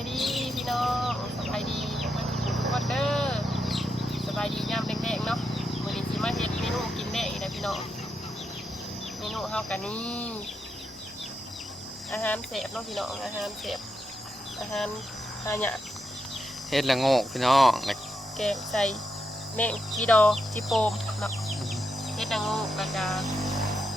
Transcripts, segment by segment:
ายดีพี่น้องสบายดีทุกคนทุกคนเด้อสบายดียามแดงๆเนาะมื้อนี้สิมาเฮ็ดเมนูกินแดงอีกแล้วพี่น้องเมนูเฮากันนี่อาหารเสพเนาะพี่น้องอาหารเสพอาหารหายากเฮ็ดละโงกพี่น้องแล้วแกงใส่แมงจีดอจีโปมเนาะเฮ็ดนางงูกระดา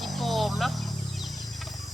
จีโปมเนาะ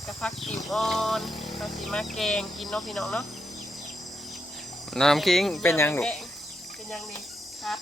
กระพักติ๋วอ่อนเราสิมาแกงกินเนาะพี่น้องเนาะ น้ำคิงเป็นหยังลูกเป็นยังดีครับ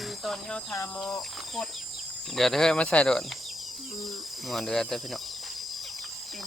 มีตอนเข้าทาโมโคตรเดี๋ยวเธอมาใส่โดดอืมหมอเดือดเด้อพี่น้องเป็น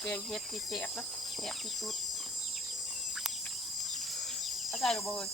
แกงเฮ็ดที่แซ่บเนาะแซ่บที่สุดเอาใส่หรือบ่เอ่ย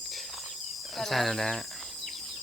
ใส่แล้วนะ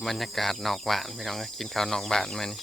บรรยากาศนอกบ้านพี่น้องกินข้าวนอกบ้านมานี่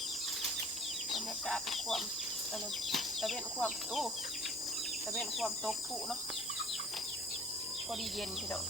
บรรยากาศความตะลมตะเวนความโอ้ ตะเวนความตกผู้เนาะพอดีเย็นพี่น้อง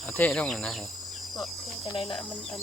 เอาเทลงเลยนะเนาะเท่จังไดนะมันอัน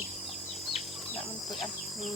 นะมันเปื่อนนี่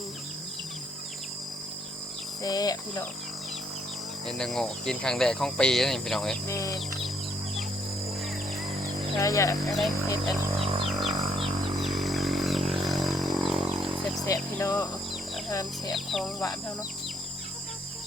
แซ่บพี่น้องเฮ็ดละโงกกินครั้งแรกของปีแล้วนี่พี่น้องเอ้ยเมนหาอยากอะไรเผ็ดอันแซ่บๆพี่น้องอาหารแซ่บของหวานเท่าเนาะ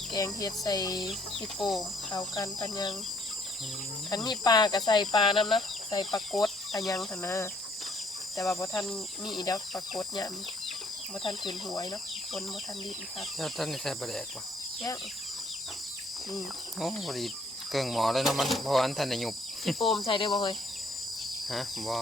แกงเห็ดใส่พี่โป่งเข้ากันปันยังคันมีปลาก็ใส่ปลาน้ำนะใส่ปลากดปันยังทนะแต่ว่าบ่ทันมีอีกแล้วปลากดเนี่ยบ่ทันขึ้นหวยเนาะคนบ่ทันรีบครับเจ้าท่านนี่ใส่ปลาแดกปะเนี่ยนี่โอ้บดีเกิงหมอเลยเนาะมันเพราะว่าอันท่านได้หยุบพี่โป่งใส่ได้บ่เฮ้ยฮะบ่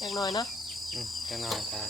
อย่างน้อยเนาะอืมจังหน่อยใส่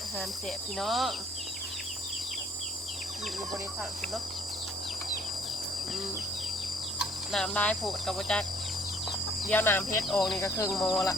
อาหารเสียพี่น้องมีอยู่บริษัทคุณเนาะอืม น้ำได้โผดกับจักเดี๋ยวน้ำเพชรออกนี่ก็ครึ่งโมละ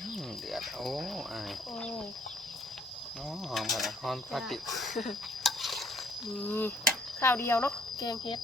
อืมเดือดโอ้อายโอ้โอ้หอมแบบหอมพลาสติกนี่ข้าวเดียวเนาะแกงเฮ็ด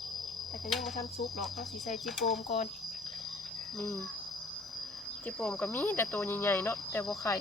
แต่ก็ยังไม่ทันซุกดอกเนาะสีใส่จิโปมก่อนนี่จิโปมก็มีแต่ตัวใหญ่ๆเนาะแต่บ่ไข่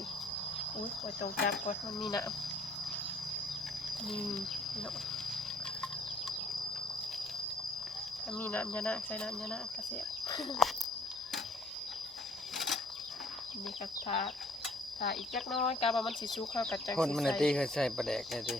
อุ้ยไว้ตรงจับก่อนมันมีน้ำนี่พี่น้อง ถ้ามีน้ำยานะใส่น้ำยานะกระเสียบนี่ก็ทาทาอีกจักหน้อยกาบามันสิซุกเข้ากับจังคนสิมันใส่น่ะตีเคยใส่ปลาแดกไงตี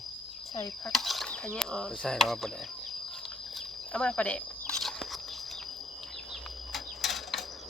ใส่พักขะแยงออกไปใส่แล้วว่าปลาแดกเอามาประเด็ก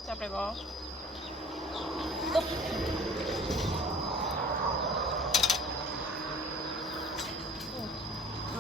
จับได้บ่ตุ๊บ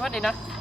ว่าดีนะ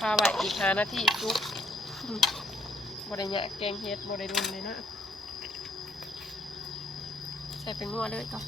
พาไว้อีกหานาทีซุปบบริเนี่ยแกงเฮ็ดบริรุนเลยนะใส่เป็นงัวเลยก่อน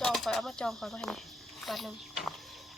จองคอยเอามาจองคอยมาให้นี่บาทหนึ่ง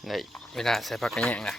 ในเวลาใส่ผักกระแยงอะ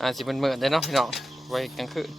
อาจสิเป็นเมื่อได้เนาะพี่น้องไว้กลางคืน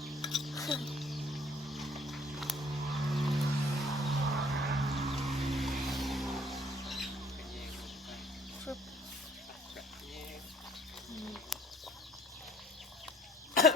ฟึบอืม อื้อ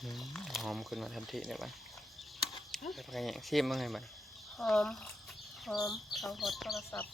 หือหอมขึ้นมาทันทีเลยไปใส่ผักกระแยงซีมมั้งไงบ้างหอม หอมเขาหดโทรศัพท์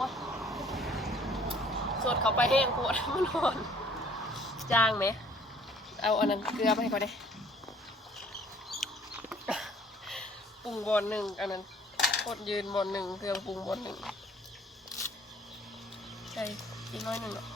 ว้าสดเขาไปแห้งปวดมันหอนจ้างไหม เอาอันนั้นเกลือไปให้เขาได้ปรุงบอลหนึ่งอันนั้นโคตรยืนบอลหนึ่งเครื่องปรุงบอลหนึ่งใช่ อีกน้อยหนึ่งเนาะ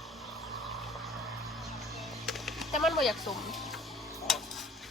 แต่มันบ่อยากสม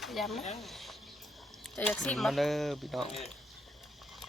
พยายามนะแต่อยากซิมมามาเลยพี่น้อง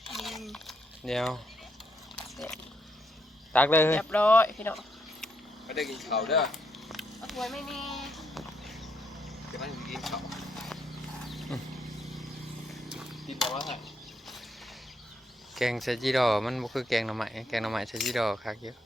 อืมเดี๋ยวเสร็จตักเลยเรียบร้อยพี่น้องไม่ได้กินข้าวเด้อเอาถ้วยไม่มีจะนั่งกินข้าวกินแต่ว่าไงแกงใส่จีดอมันบ่คือแกงหน่อไม้แกงหน่อไม้ใส่จีดอคักเยอะ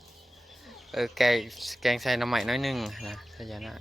เออแกงแกงใส่หน่อไม้น้อยหนึงนะใส่ยานา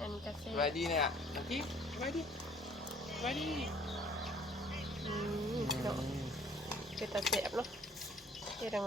อันนี้กาแฟสบายดีเนี่ยน้ำพริกสบายดีสบายดีอืมพี่น้องเป็นตาแสบเนาะเฮ็ดดัง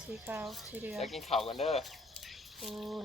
สีขาวสีเหลืองแล้วกินข้าวกันเด้ออืม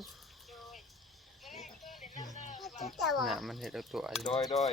น่ะมันเห็ดเอาตัวอยู่ โดยโดย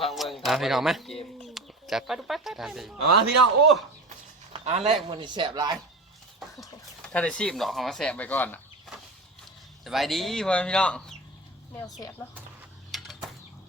ฟังเมืองอะพี่น้องไหม เกมจัดไปดูไปไปไปตามที่มาพี่น้องโอ้อันแรกมันนี่แสบหลาย ถ้าได้ชีพดอกของมาแสบไปก่อนน่ะสบายดีพ่อพี่น้องแนวเสียบเนาะ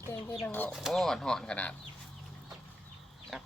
แกงเฮ็ดดังโอ้โหหอนขนาดยับ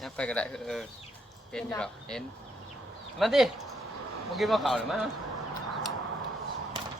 ยับไปก็ได้เออเห็นอยู่หรอกเห็นมาดิมากินมาข่าวหรือมั้ง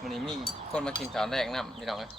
วันนี้มีคนมากินข้าวแรกน้ำพี่น้องเอ้ย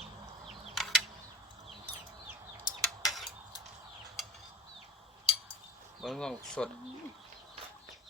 เบิ้งลองสด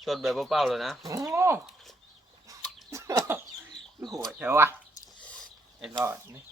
สดแบบเปล่าๆเลยนะโอ้โหเชียววะไอ้รอดนี่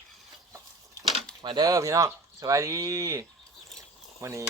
มาเด้อพี่น้องสวัสดีวันนี้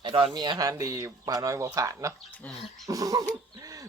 ไอรอนมีอาหารดีบ่าวน้อยบ่ขาดเนาะอืม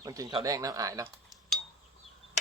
มันกินข้าวแดงน้ำอายเนาะ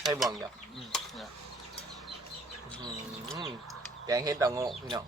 ใช่บ่วงเดียวอืมเนี่ยอื้อหือแกงเห็ดดาวโง่พี่น้อง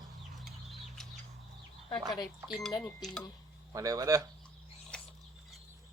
น่าจะได้กินได้นี่ปีนี้มาเด้อมาเด้อ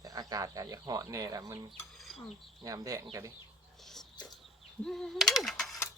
แต่อากาศอาจจะเหาะแน่แหละมันอืม ยามแดงกันดิ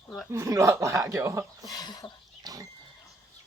หัวลวกปากเกี่ยว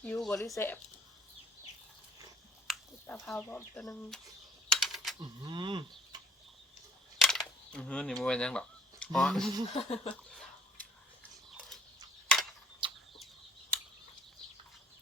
ยูบริเซบตาพาวพร้อมตัวหนึงอื้อหืออือฮึนี่มันเป็นยังดอกเหาะ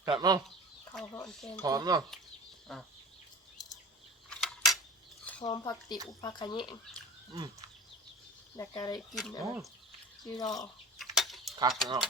ครับน้องข้าวหอมแกงหอมเนาะ หอมผักติ๋วผักขะแยงอืมแล้วก็ได้กินนะโอ้จีรอคักเนาะ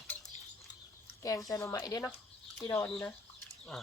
แกงใส่หน่อไม้เด้เนาะจีรอนี่นะ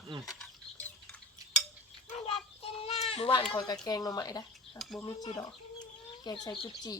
อืมเมื่อวานคอยกับแกงหน่อไม้ได้หักบ่มีจีรอแกงใส่จุดจี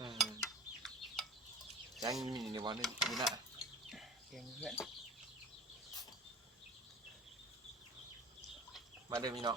อืมยังมีในวันนี้มีหน้าเก่งเพื่อนมาเดินพี่น้อง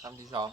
คำที่สอง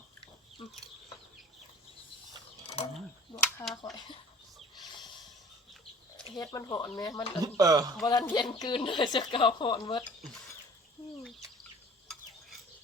ลวกข้าข่อยเฮ็ดมันหอนไหมมันอันเออบ่ทันเย็นกลืนเลยจะเกาหอนเบิดอืม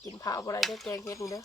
กินเผาวบ่ได้เด้อแกงเฮ็ดนี่เด้อ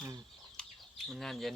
อืมมันนานเย็น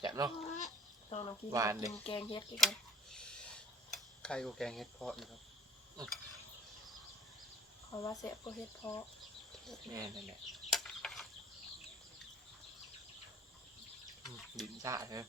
แจ่มเนาะน้องน้ำกินหวานดิ กินแกงเฮ็ดคือกัน ใครกูแกงเห็ดเพาะอยู่ครับ ขอว่าแซ่บก็เฮ็ดเพาะแม่นั่นแหละอืมลิ้นชาใช่ไหม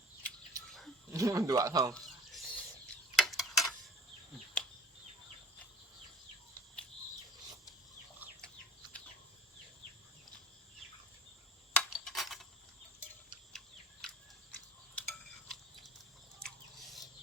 มันดุอะทอง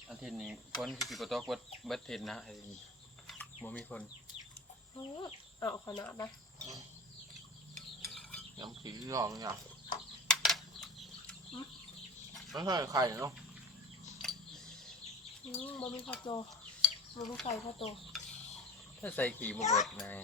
อาทิตย์นี้คนคือสิบตัวกวดเบิดเทนนะไอ้บ่มีคน เอาขนาดนะน้ำขี้รองเนี่ยไม่ใช่ไข่เนาะอืมบ่มีข้าวโตบ่มีไข่ข้าวโตถ้าใส่ขี่บ่เบิดนาย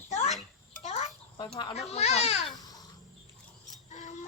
คอยพาเอาเนาะมาทำ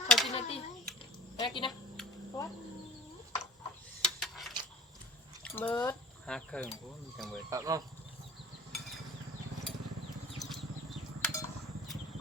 คอยกินหนะติแม่กินนะวัดเบิร์ดห้าเครื่องโอ้มีจังเบิดครับเนาะ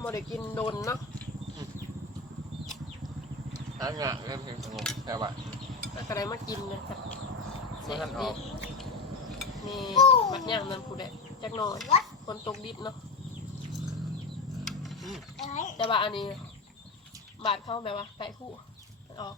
บ่ได้กินโดนเนาะหางานเริ่มเพียงสงบแต่ว่าแล้วก็ได้มากินนะครับเมื่อท่านออกนี่บัดย่างนั่นผู้ใดจักหน่อยฝนตกดิบเนาะแต่ว่าอันนี้ บาดเข้าแบบว่าไก่คู่มันออก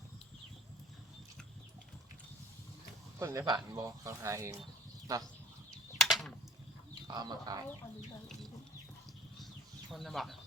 คนในฝันบอกเขาหาเองนะอืมเขาเอามาขายอันนี้ได้อีกคนในบ้าน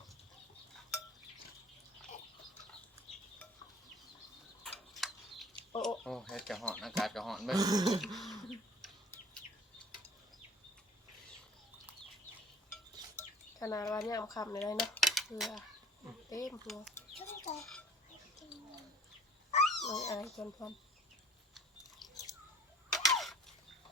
อ้โอ้โอ้เฮ็ดกะหอนอากาศกะหอนเบิดขนาดว่าเนี่ยเอาคำเลยได้เนาะเพื่อเต็มหัวไม่อายจนพอน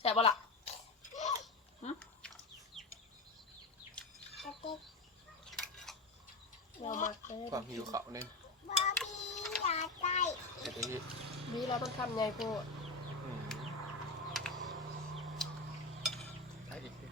แซ่บบ่ล่ะหึเรามาเลย ความหิวเขาเนี่ยไอ้ที่วีแล้วมันคำใหญ่โพดอืมได้อีกเด้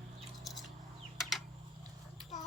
อ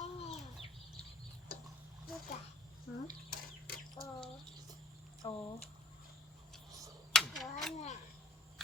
หึโอ้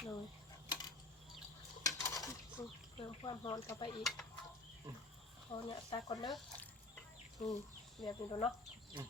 เลยเพิ่มความร้อนเข้าไปอีกเอาเนี่ยตาก่อนเด้อนี่แบบนี้ดูเนาะนี่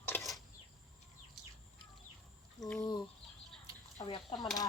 เอาแบบธรรมดา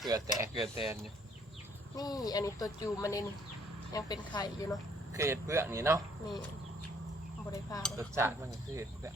เกลือแตกเกลือแตนอยู่นี่อันนี้ตัวจูมันเองยังเป็นไข่อยู่เนาะคือเห็ดเปลือกนี่เนาะนี่บริพารสชาติมันก็คือเห็ดเปลือก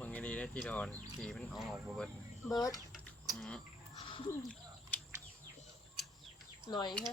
มึงไงดีได้ที่โดนขี่มันเอาออกมาเบิดเบิร์ดอืมหน่อยใช่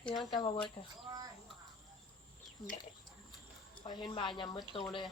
ที่ต้องจะมาเบิร์ดกันพอเห็นบายยำเบิร์ดโตเลย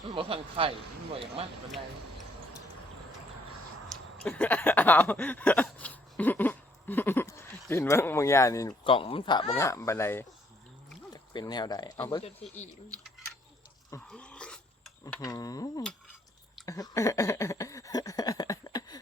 มันบอกทางไข่มันบอกอย่างมากเป็นไรเอากินเบิ่งบางอย่างนี่กล่องมันถาบ่งามปานใดจักเป็นแนวใดเอาเบิ่ง จนที่อิ่มอื้อหือ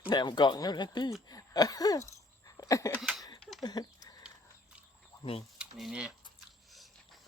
แหนมกล่องแล้วนะตี้นี่ นี่นี่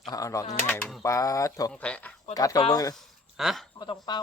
เอาเอาดอกนี้ไงมึงป้าดโถต้องแทะบ่ต้กัอดงกับเป่าเบิ่งเลยฮะบ่ต้องเป่า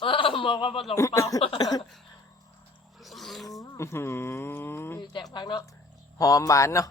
เออมองว่าบ่ต้องเป่าอืมอื้อหือดีแจกพักเนาะหอมหวานเนาะ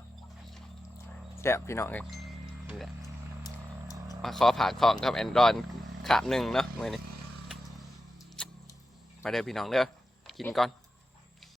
แซ่บพี่น้องเลยนี่แหละมาขอผากของกับแอนดรอน ขาบหนึ่งเนาะมื่อนี้มาเด้อพี่น้องเด้อกินก่อน